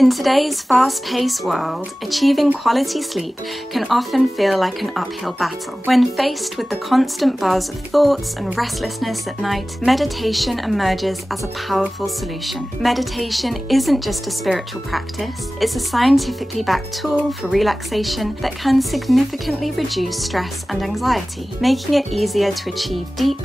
In today's fast paced world, achieving quality sleep can often feel like an uphill battle. When faced with the constant buzz of thoughts and restlessness at night, meditation emerges as a powerful solution. Meditation isn't just a spiritual practice, it's a scientifically backed tool for relaxation that can significantly reduce stress and anxiety, making it easier to achieve deep,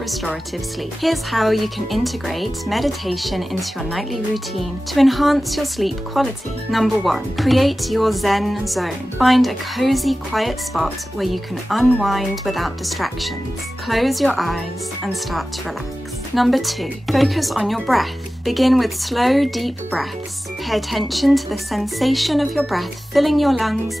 restorative sleep. Here's how you can integrate meditation into your nightly routine to enhance your sleep quality Number one, create your Zen zone. Find a cozy, quiet spot where you can unwind without distractions. Close your eyes and start to relax. Number two, focus on your breath. Begin with slow, deep breaths. Pay attention to the sensation of your breath filling your lungs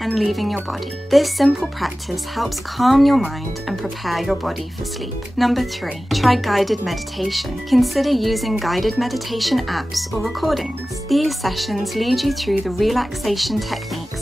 and leaving your body. This simple practice helps calm your mind and prepare your body for sleep. Number three, try guided meditation. Consider using guided meditation apps or recordings. These sessions lead you through the relaxation techniques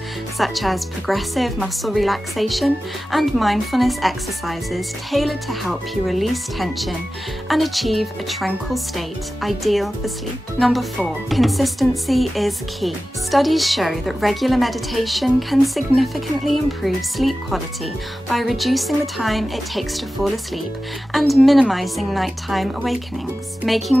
such as progressive muscle relaxation and mindfulness exercises tailored to help you release tension and achieve a tranquil state ideal for sleep. Number four, consistency is key. Studies show that regular meditation can significantly improve sleep quality by reducing the time it takes to fall asleep and minimizing nighttime awakenings. Making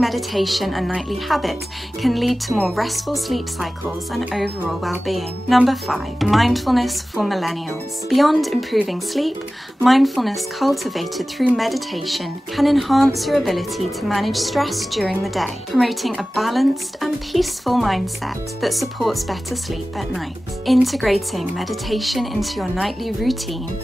meditation a nightly habit can lead to more restful sleep cycles and overall well-being. Number five, mindfulness for millennials. Beyond improving sleep, mindfulness cultivated through meditation can enhance your ability to manage stress during the day, promoting a balanced and peaceful mindset that supports better sleep at night. Integrating meditation into your nightly routine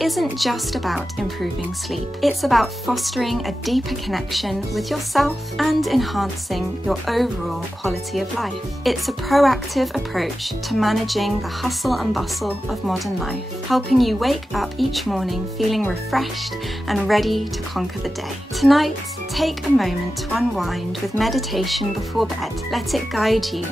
isn't just about improving sleep, it's about fostering a deeper connection with yourself and enhancing your overall quality of life. It's a proactive approach to managing the hustle and of modern life, helping you wake up each morning feeling refreshed and ready to conquer the day. Tonight, take a moment to unwind with meditation before bed. Let it guide you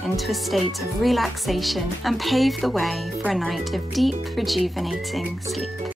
into a state of relaxation and pave the way for a night of deep, rejuvenating sleep.